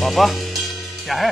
पापा। क्या है?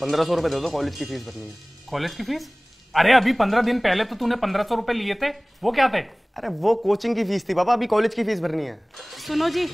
पंद्रह सौ रुपए दे दो कॉलेज की फ़ीस भरनी है कॉलेज की फ़ीस अरे अभी पंद्रह दिन पहले तो तूने पंद्रह सौ रुपए लिए थे। वो क्या थे? अरे वो कोचिंग की फ़ीस थी पापा अभी कॉलेज की फ़ीस भरनी है। सुनो जी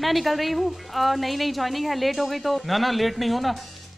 मैं निकल रही हूँ। नई नई ज्वाइनिंग है लेट हो गई तो ना ना लेट नहीं होना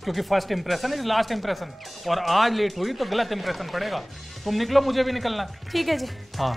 क्योंकि first impression is last impression और आज लेट हुई तो गलत इम्प्रेशन पड़ेगा। तुम निकलो मुझे भी निकलना। ठीक है जी। हाँ।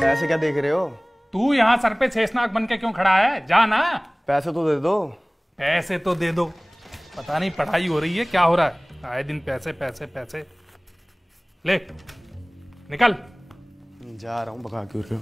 पैसे क्या देख रहे हो? तू यहाँ सर पे शेषनाग बन के क्यों खड़ा है? जा ना। पैसे तो दे दो। पैसे तो दे दो। पता नहीं पढ़ाई हो रही है क्या हो रहा है? आए दिन पैसे पैसे पैसे। ले निकल। जा रहा हूँ भगा क्यों रहे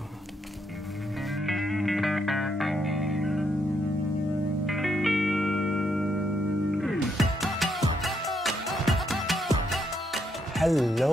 hello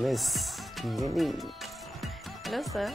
miss Mini hello sir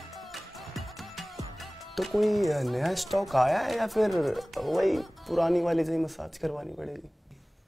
तो कोई नया स्टॉक आया है या फिर वही पुरानी वाली से ही मसाज करवानी पड़ेगी?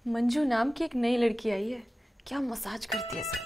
मंजू नाम की एक नई लड़की आई है। क्या मसाज करती है सर?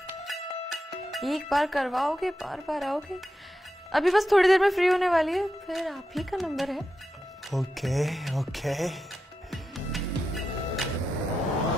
एक बार करवाओगे बार बार आओगे? अभी बस थोड़ी देर में फ्री होने वाली है। फिर आप ही का नंबर है। ओके ओके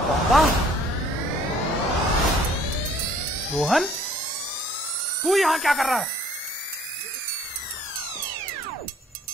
पापा! रोहन तू यहाँ क्या कर रहा है?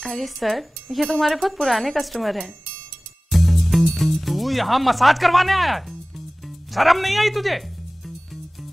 अरे सर, ये तो हमारे बहुत पुराने कस्टमर हैं। तू यहाँ मसाज करवाने आया है? शर्म नहीं आई तुझे?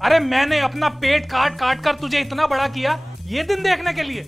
अरे मैंने अपना पेट काट काट कर तुझे इतना बड़ा किया, ये दिन देखने के लिए।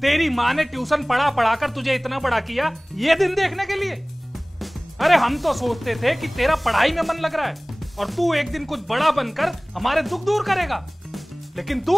तेरी माँ ने ट्यूशन पढ़ा पढ़ा कर तुझे इतना बड़ा किया, ये दिन देखने के लिए। अरे हम तो सोचते थे कि तेरा पढ़ाई में मन लग रहा है, और तू एक दिन कुछ बड़ा बनकर हमारे दुख दूर करेगा। लेकिन तू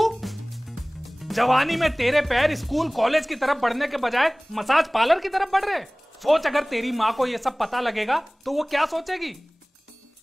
जवानी में तेरे पैर स्कूल कॉलेज की तरफ़ बढ़ने के बजाय मसाज पार्लर की तरफ़ बढ़ रहे सोच अगर तेरी माँ को यह सब पता लगेगा तो वो क्या सोचेगी?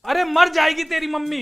अरे मर जाएगी तेरी मम्मी।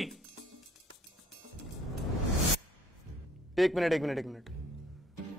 एक मिनट एक मिनट एक मिनट।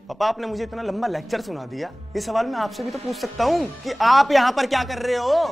पापा आपने मुझे इतना लंबा लेक्चर सुना दिया। ये सवाल मैं आपसे भी तो पूछ सकता हूँ कि आप यहाँ पर क्या कर रहे हो?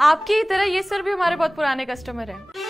आपकी तरह ये सर भी हमारे बहुत पुराने कस्टमर हैं।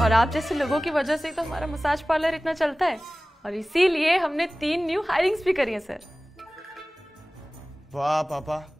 और आप जैसे लोगों की वजह से तो हमारा मसाज पार्लर इतना चलता है। और इसीलिए हमने तीन न्यू हायरिंग्स भी करी है, सर। वाह, पापा।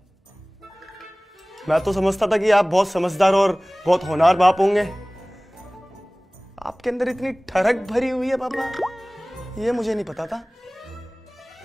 मैं तो समझता था कि आप बहुत समझदार और बहुत होनहार बाप होंगे। आपके अंदर इतनी ठरक भरी हुई है, पापा। ये मुझे नहीं पता था।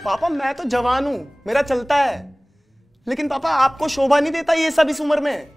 पापा, मैं तो जवान हूँ, मेरा चलता है। लेकिन पापा, आपको शोभा नहीं देता ये सब इस उम्र में।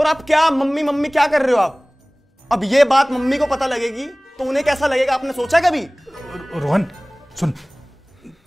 और आप क्या मम्मी मम्मी क्या कर रहे हो आप? अब ये बात मम्मी को पता लगेगी तो उन्हें कैसा लगेगा? आपने सोचा कभी? रोहन सुन।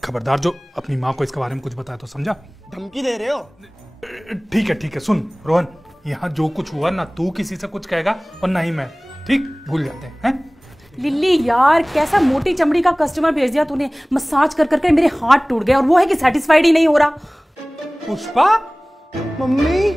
खबरदार जो अपनी माँ को इसके बारे में कुछ बताया तो समझा? धमकी दे रहे हो? ठीक है ठीक है सुन। रोहन यहाँ जो कुछ हुआ ना तू किसी से कुछ कहेगा और ना ही मैं। ठीक? भूल जाते हैं हैं? लिल्ली यार कैसा मोटी चमड़ी का कस्टमर भेज दिया तूने? मसाज कर करके मेरे हाथ टूट गए और वो है कि सेटिस्फाइड ही नहीं हो रहा। पुष्पा? मम्मी?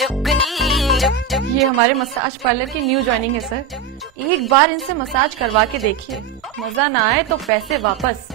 ये हमारे मसाज पार्लर की न्यू ज्वाइनिंग है, सर। एक बार इनसे मसाज करवा के देखिए। मज़ा ना आए तो पैसे वापस।